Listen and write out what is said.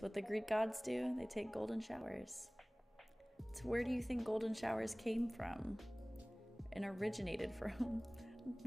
What the Greek gods do. They take golden showers. So where do you think golden showers came from and originated from?